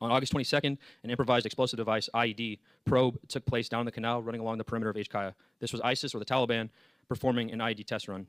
On August 22nd, an improvised explosive device, IED, probe took place down the canal running along the perimeter of HKIA. This was ISIS or the Taliban performing an IED test run.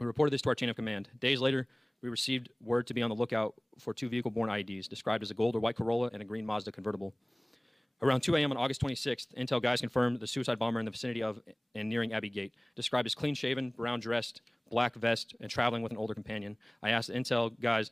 We reported this to our chain of command. Days later, we received word to be on the lookout for two vehicle borne IEDs, described as a gold or white Corolla and a green Mazda convertible. Around 2 a.m. on August 26th, Intel guys confirmed the suicide bomber in the vicinity of and nearing Abbey Gate, described as clean shaven, brown dressed, black vest, and traveling with an older companion. I asked the Intel guys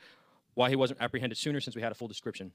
why he wasn't apprehended sooner since we had a full description.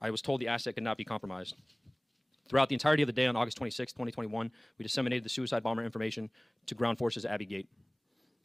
I was told the asset could not be compromised. Throughout the entirety of the day on August 26, 2021, we disseminated the suicide bomber information to ground forces at Abbey Gate.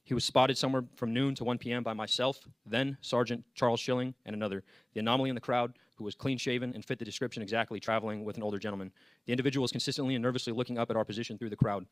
He was spotted somewhere from noon to 1 p.m. by myself, then Sergeant Charles Schilling, and another. The anomaly in the crowd, who was clean shaven and fit the description exactly, traveling with an older gentleman. The individual was consistently and nervously looking up at our position through the crowd.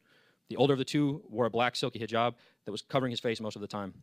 The older of the two wore a black silky hijab that was covering his face most of the time.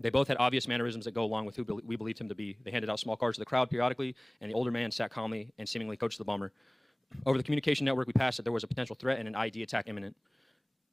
They both had obvious mannerisms that go along with who we believed him to be. They handed out small cards to the crowd periodically, and the older man sat calmly and seemingly coached the bomber. Over the communication network, we passed that there was a potential threat and an IED attack imminent.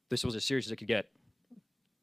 This was as serious as it could get.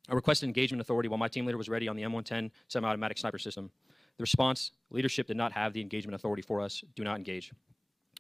I requested engagement authority while my team leader was ready on the M110 semi-automatic sniper system. The response, leadership did not have the engagement authority for us, do not engage.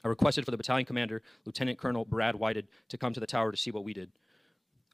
I requested for the battalion commander, Lieutenant Colonel Brad Whited, to come to the tower to see what we did.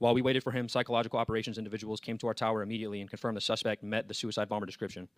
While we waited for him, psychological operations individuals came to our tower immediately and confirmed the suspect met the suicide bomber description.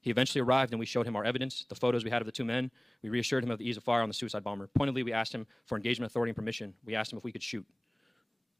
He eventually arrived and we showed him our evidence, the photos we had of the two men. We reassured him of the ease of fire on the suicide bomber. Pointedly, we asked him for engagement authority and permission. We asked him if we could shoot.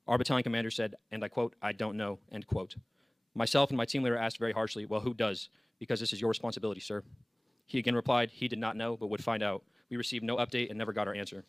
Our battalion commander said, and I quote, I don't know, end quote. Myself and my team leader asked very harshly, Well, who does? Because this is your responsibility, sir. He again replied, He did not know, but would find out. We received no update and never got our answer.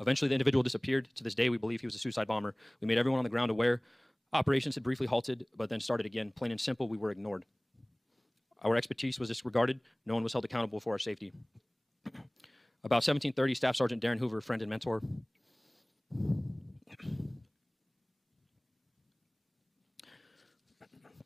Eventually, the individual disappeared. To this day, we believe he was a suicide bomber. We made everyone on the ground aware. Operations had briefly halted, but then started again. Plain and simple, we were ignored. Our expertise was disregarded. No one was held accountable for our safety. About 1730, Staff Sergeant Darin Hoover, friend and mentor,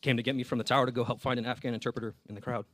came to get me from the tower to go help find an Afghan interpreter in the crowd.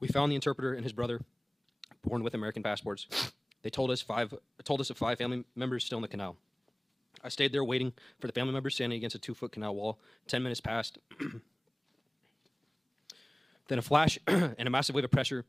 We found the interpreter and his brother, born with American passports. They told us five told us of five family members still in the canal. I stayed there waiting for the family members standing against a two foot canal wall. Ten minutes passed. then a flash and a massive wave of pressure.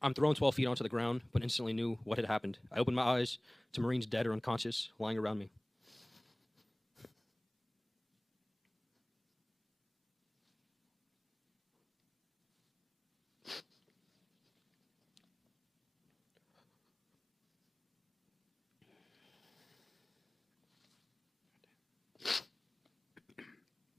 I'm thrown 12 feet onto the ground, but instantly knew what had happened. I opened my eyes to Marines dead or unconscious lying around me.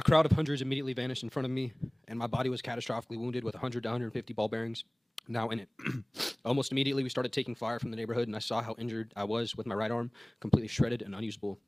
A crowd of hundreds immediately vanished in front of me, and my body was catastrophically wounded with 100 to 150 ball bearings now in it. Almost immediately, we started taking fire from the neighborhood, and I saw how injured I was with my right arm, completely shredded and unusable.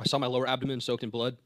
I saw my lower abdomen soaked in blood.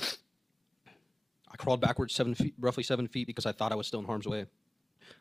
I crawled backwards seven feet, roughly seven feet because I thought I was still in harm's way.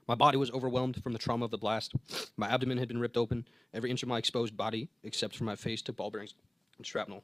My body was overwhelmed from the trauma of the blast. My abdomen had been ripped open, every inch of my exposed body, except for my face, to ball bearings and shrapnel.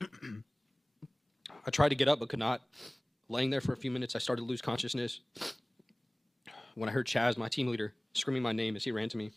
I tried to get up but could not. Laying there for a few minutes, I started to lose consciousness. When I heard Chaz, my team leader, screaming my name as he ran to me,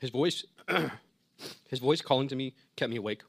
his voice, his voice calling to me, kept me awake.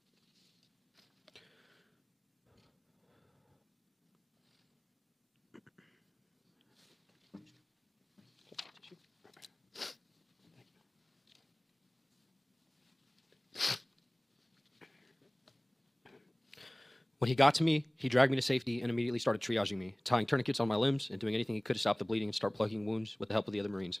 When he got to me, he dragged me to safety and immediately started triaging me, tying tourniquets on my limbs and doing anything he could to stop the bleeding and start plugging wounds with the help of the other Marines.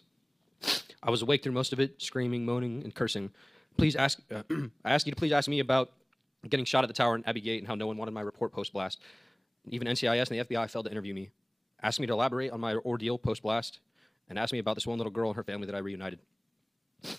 I was awake through most of it, screaming, moaning, and cursing. Please ask, uh, I ask you to please ask me about getting shot at the tower in Abbey Gate and how no one wanted my report post blast. Even NCIS and the FBI failed to interview me. Asked me to elaborate on my ordeal post blast, and asked me about this one little girl and her family that I reunited.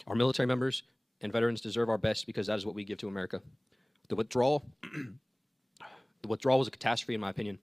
Our military members and veterans deserve our best because that is what we give to America. The withdrawal The withdrawal was a catastrophe, in my opinion,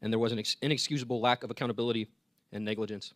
and there was an inexcusable lack of accountability and negligence.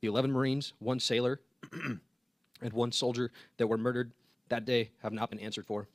The 11 Marines, one sailor, and one soldier that were murdered that day have not been answered for.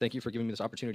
Thank you for giving me this opportunity.